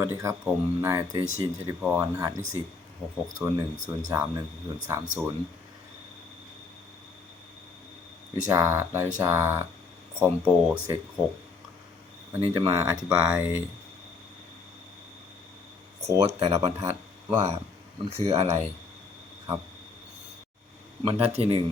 วัสดีครับผมนายเตชินชลิพรหัสนิสิตหกหกศูนย์หนึ่งศูนย์สามหนึ่งศูนย์สามศูนย์วิชารายวิชาคอมโปเซกหกวันนี้จะมาอธิบาย โค้ดแต่ละบรรทัดว่ามันคืออะไรครับ บรรทัดที่หนึ่ง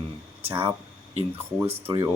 Sharp Include Studio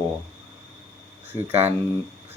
คือการ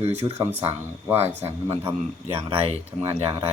คือชุดคำสั่งว่าสั่งให้มันทำอย่างไรทำงานอย่างไร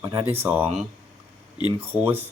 บรรทัดที่สอง include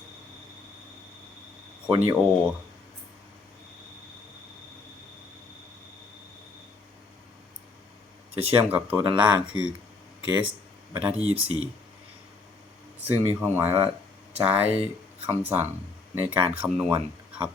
conio จะเชื่อมกับตัวด้านล่างคือ guest บรรทัดที่ 24 ซึ่งมีความหมายว่าใช้คำสั่งในการคำนวณครับ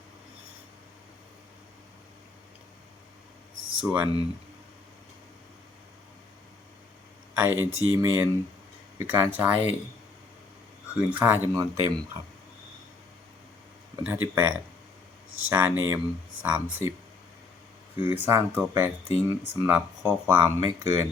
ส่วน int main คือการใช้คืนค่าจำนวนเต็มครับ บรรทัดที่ 8 char name 30 คือสร้างตัวแปรทิ้งสำหรับข้อความไม่เกิน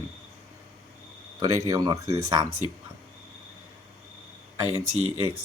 ตัวเลขที่กำหนดคือ 30 ครับ int x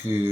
คือ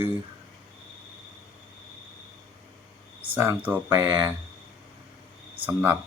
สร้างตัวแปร สำหรับ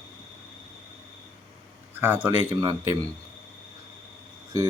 ค่าตัวเลขจำนวนเต็ม คือ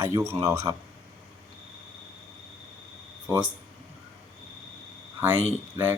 อายุของเราครับ first height และ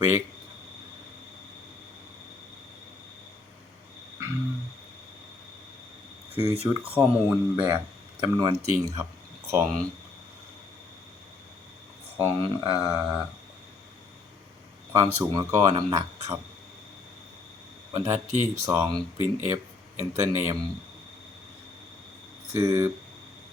weight คือชุดข้อมูลแบบจำนวนจริงครับของของอความสูงแล้วก็น้ำหนักครับ รรทัดที่ 12 printf enter name คือ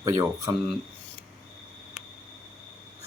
ประโยคคำ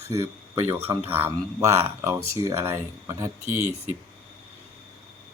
คือประโยคคำถามว่าเราชื่ออะไร บรรทัดที่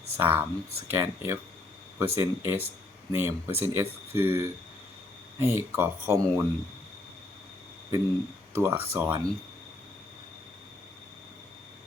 13 scan f percent s name percent s คือให้กรอกข้อมูล เป็นตัวอักษร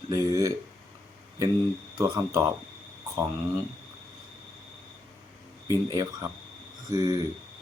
หรือเป็นตัวคำตอบของ printf ครับ คือ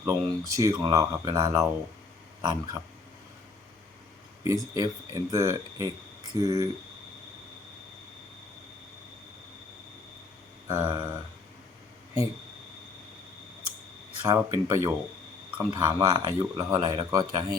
ลงชื่อของเราครับ เวลาเรารันครับ printf enter x คือเอ่อให้คล้ายว่าเป็นประโยคคำถามว่าอายุเราเท่าไหร่แล้วก็จะให้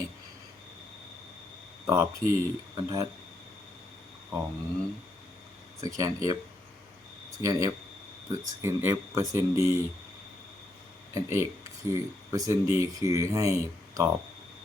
ตอบที่บรรทัดของ scan f scan f scan f เปอร์เซ็นต์ d and x คือ เปอร์เซ็นต์ d คือให้ตอบ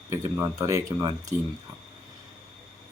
เป็นจำนวนตัวเลขจำนวนจริงครับ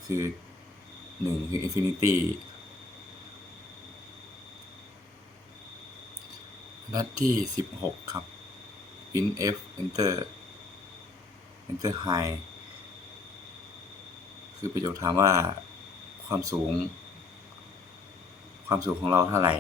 คือหนึ่งคือ infinity บรรทัดที่ 16 ครับ printf enter enter high คือประโยคถามว่าความสูง ความสูงของเราเท่าไหร่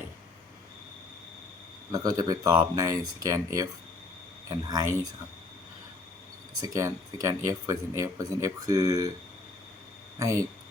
แล้วก็จะไปตอบใน scan f and height ครับ scan scan f percent f percent f คือ ให้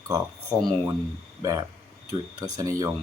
กรอกข้อมูลแบบจุดทศนิยม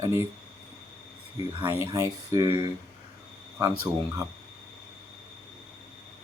อันนี้คือ height height คือความสูงครับ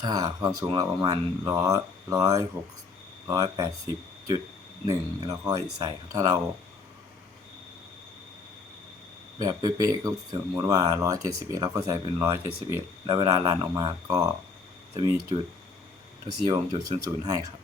ถ้าความสูงเราประมาณร้อยร้อยหกร้อยแปดสิบจุดหนึ่งเราค่อยใส่ครับถ้าเรา แบบเป๊ะๆก็สมมติว่าร้อยเจ็ดสิบเอ็ดเราก็ใส่เป็นร้อยเจ็ดสิบเอ็ดแล้วเวลารันออกมาก็จะมีจุดทศนิยมจุดศูนย์ให้ครับ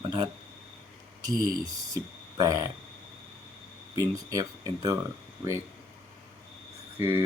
บรรทัดที่สิบแปด print f enter weight คือ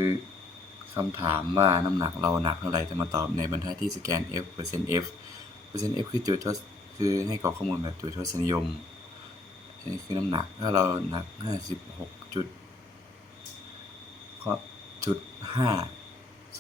คำถามว่าน้ำหนักเราหนักเท่าไหร่จะมาตอบในบรรทัดที่ scan f percent f percent f คือจุดทศคือให้กรอกข้อมูลแบบจุดทศนิยมนนี้คือน้ำหนักถ้าเราหนักห้าสิบห ก็จุดห้า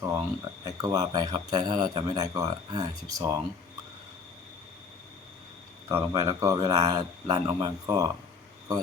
สองอะไรก็ว่าไปครับ แต่ถ้าเราจำไม่ได้ก็ห้าสิบสองต่อลงไปแล้วก็เวลารันออกมาก็ก็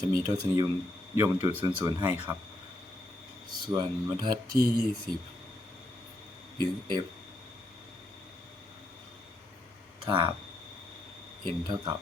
จะมีทศนิยมยมจุดศูนย์ศูนย์ให้ครับ ส่วนบรรทัดที่ยี่สิบ printf ถ้า n เท่ากับ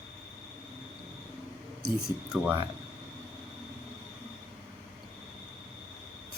ยี่สิบตัว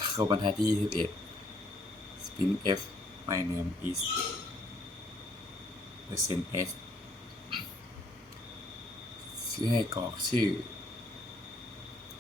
ค เข้าบรรทัดที่ 21 spin f my name is percent s ชื่อให้กรอกชื่อ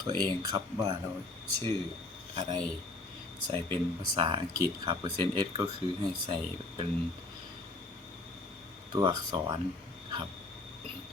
ตัวเองครับว่าเราชื่ออะไรใส่เป็นภาษาอังกฤษครับ percent s ก็คือให้ใส่เป็นตัวอักษรครับ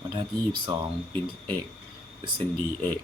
บรรทัดที่ 22 print เอก percent d เอก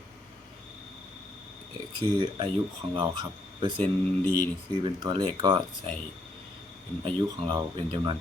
เอ่อคืออายุของเราครับ เปอร์เซ็นต์ d นี่คือเป็นตัวเลขก็ใส่เป็นอายุของเราเป็นจำนวน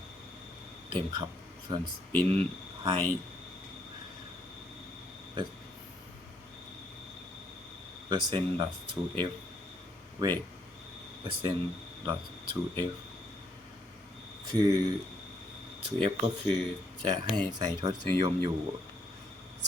เต็มครับ ส่วน spin high เปอร์เซ็นต์ dot to f weight เปอร์เซ็นต์ dot to f คือ to f ก็คือจะให้ใส่ทศนิยมอยู่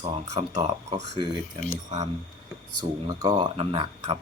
สองคำตอบก็คือจะมีความสูงแล้วก็น้ำหนักครับ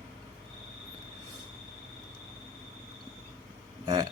และ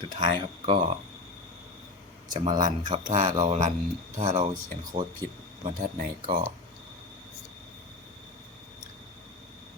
สุดท้ายครับก็จะมารันครับ ถ้าเรารันถ้าเราเขียนโค้ดผิดบรรทัดไหนก็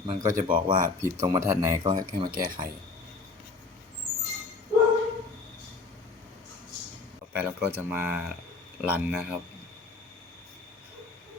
มันก็จะบอกว่าผิดตรงบรรทัดไหนก็ให้มาแก้ไข ต่อไปเราก็จะมารันนะครับ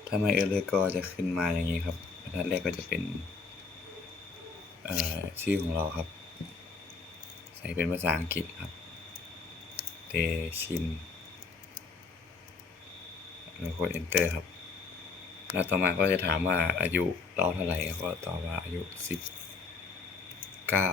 ถ้าไม่เออร์เลอร์ก็จะขึ้นมาอย่างนี้ครับบรรทัดแรกก็จะเป็นชื่อของเราครับ ใส่เป็นภาษาอังกฤษครับ เตชิน แล้วกด enter ครับ แล้วต่อมาก็จะถามว่าอายุเราเท่าไหร่ก็ตอบว่าอายุสิบเก้า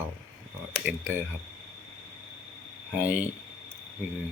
ก็ enter ครับ ให้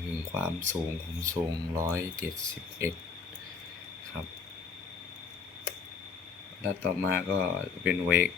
ถึงความสูงผมสูงร้อยเจ็ดสิบเอ็ดครับ แล้วต่อมาก็เป็นเวก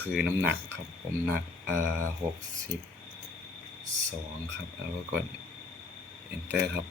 คือน้ำหนักครับผมหนัก อ่อหกสิบสองครับ แล้วก็กด enter ครับ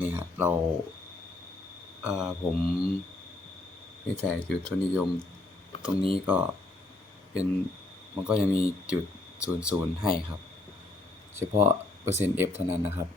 นี่ครับเราเอ่อผมไม่ใส่จุดทศนิยม ตรงนี้ก็เป็น มันก็จะมีจุดศูนย์ศูนย์ให้ครับ เฉพาะเปอร์เซ็นต์ F เท่านั้นนะครับ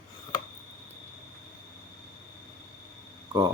ก็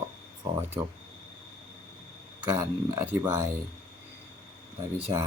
ขอจบ การอธิบายรายวิชา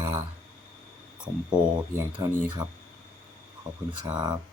คอมโปเพียงเท่านี้ครับ ขอบคุณครับ